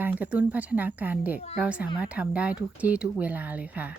การกระตุ้นพัฒนาการเด็กเราสามารถทำได้ทุกที่ทุกเวลาเลยค่ะ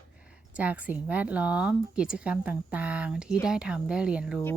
จากสิ่งแวดล้อม กิจกรรมต่างๆ ที่ได้ทำได้เรียนรู้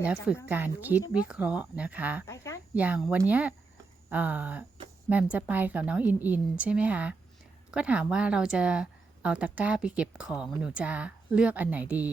และฝึกการคิดวิเคราะห์นะคะ อย่างวันเนี้ยแม่มจะไปกับน้องอินอินใช่ไหมคะ ก็ถามว่าเราจะเอาตะกร้าไปเก็บของหนูจะเลือกอันไหนดี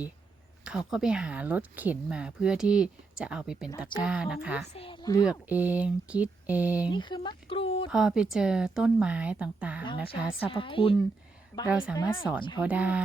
เขาก็ไปหารถเข็นมาเพื่อที่จะเอาไปเป็นตะกร้านะคะ เลือกเองคิดเองนี่คือมะกรูดพอไปเจอต้นไม้ต่างๆนะคะสรรพคุณเราสามารถสอนเขาได้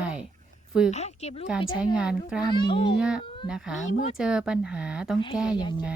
ฝึกอะเก็บลูการไปได้ใช้งานเลยกล้ามเนื้อโนะคะมีหมดเมื่อเจอปัญหาต้องแก้ยังไง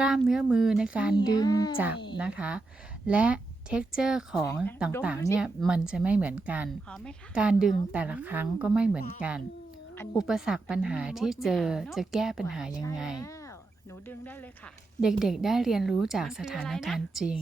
กล้ามเนื้อมือในการนี่ดึงไงจับนะคะ และเท็กเจอร์ของดมต่างดูสิๆเนี่ยมันจะไม่เหมือนกันหอมไหมคะการดึงแต่ละครั้งก็ไม่เหมือนกัน อันนี้อุปสรรคปัญหาที่เจอจะแก้ปัญหายังไงใช่แล้วหนูดึงได้เลยค่ะ เด็กๆได้เรียนรู้จากมันสคือถาอะไรนนะการณ์จริง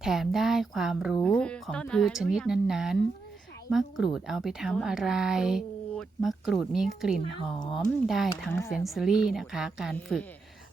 แถมได้ความรู้มันคือของต้นอะไรพืชชนิดรู้ยังนั้นๆ มะกรูดเอาไปทำอะไรต้นมะกรูดมะกรูดมีกลิ่นหอมได้ทั้งเซนซอรี่นะคะ การฝึก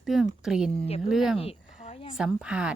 เรื่องกลิ่นก็บลูกเรื่องได้กพอยังสัมผัส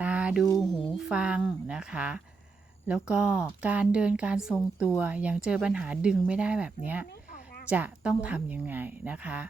ตาดูหูฟังนะคะ แล้วก็การเดินการทรงตัวอย่างเจอปัญหาดึงไม่ได้แบบเนี้ย จะต้องทำยังไงนะคะ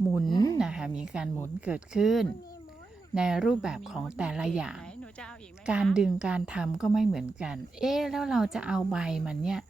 หมุนนะคะมีการหมุนเกิดขึ้น ในรูปแบบของแต่ละอย่างไหนหนูจะเอาอีกไหมคะการดึงการทำก็ไม่เหมือนกัน เอ๊ะแล้วเราจะเอาใบมันเนี่ย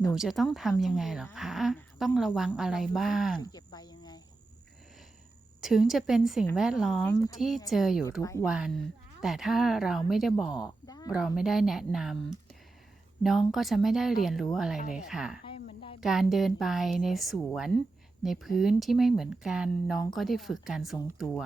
หนูจะต้องทำยังไงเหรอคะ ต้องระวังอะไรบ้างเก็บใบยังไงถึงจะเป็นสิ่งแวดล้อมที่เจออยู่ทุกวัน แต่ถ้าเราไม่ได้บอก เราไม่ได้แนะนำน้องก็จะไม่ได้เรียนรู้อะไรเลยค่ะให้มันได้ การเดินไปในสวน ในพื้นที่ไม่เหมือนกัน น้องก็ได้ฝึกการทรงตัว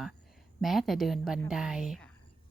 แม้แต่เดินบันได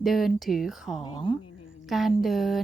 เดินถือของ การเดิน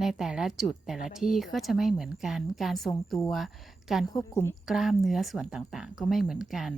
ในแต่ละจุดแต่ละที่ก็จะไม่เหมือนกัน การทรงตัว การควบคุมกล้ามเนื้อส่วนต่างๆ ก็ไม่เหมือนกัน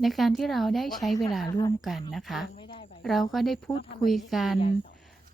ในการที่เราได้ใช้เวลาร่วมกันนะคะ เราก็ได้พูดคุยกัน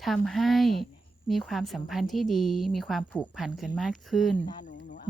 ทำให้มีความสัมพันธ์ที่ดี มีความผูกพันกันมากขึ้น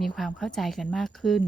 มีความเข้าใจกันมากขึ้น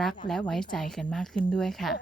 รักและไว้ใจกันมากขึ้นด้วยค่ะ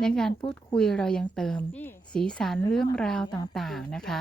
ในการพูดคุยเรายังเติม สีสันเรื่องราวต่างๆนะคะ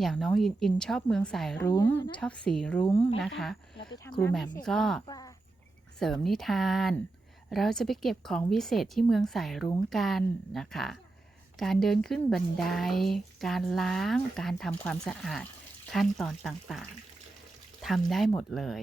อย่างน้องอินอินชอบเมืองสายรุ้ง ชอบสีรุ้งนะคะ ครูแหม่มก็เสริมนิทาน เราจะไปเก็บของวิเศษที่เมืองสายรุ้งกันนะคะ การเดินขึ้นบันได การล้าง การทำความสะอาดขั้นตอนต่างๆทำได้หมดเลย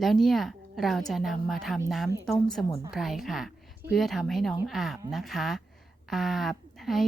แล้วเนี่ย เราจะนำมาทำน้ำต้มสมุนไพรค่ะ เพื่อทำให้น้องอาบนะคะ อาบให้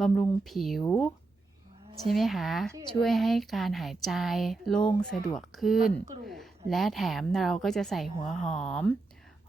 บำรุงผิว ใช่ไหมคะ ช่วยให้การหายใจโล่งสะดวกขึ้น และแถมเราก็จะใส่หัวหอม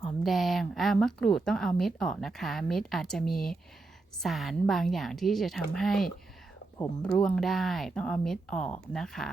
หอมแดงอ่ามะกรูดต้องเอาเม็ดออกนะคะ เม็ดอาจจะมีสารบางอย่างที่จะทำให้ผมร่วงได้ต้องเอาเม็ดออกนะคะ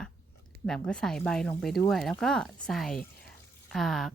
แบบก็ใส่ใบลงไปด้วย แล้วก็ใส่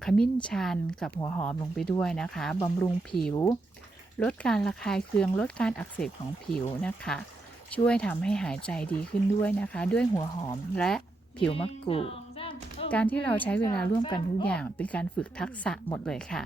ขมิ้นชันกับหัวหอมลงไปด้วยนะคะบำรุงผิว ลดการระคายเคือง ลดการอักเสบของผิวนะคะ ช่วยทำให้หายใจดีขึ้นด้วยนะคะ ด้วยหัวหอมและผิวมะกรูดการที่เราใช้เวลาร่วมกันทุกอย่างเป็นการฝึกทักษะหมดเลยค่ะ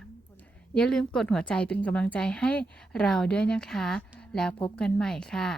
อย่าลืมกดหัวใจเป็นกำลังใจให้เราด้วยนะคะ แล้วพบกันใหม่ค่ะ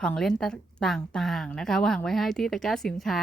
ของเล่นต่างๆนะคะ วางไว้ให้ที่ตะกร้าสินค้า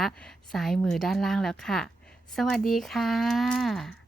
ซ้ายมือด้านล่างแล้วค่ะ สวัสดีค่ะ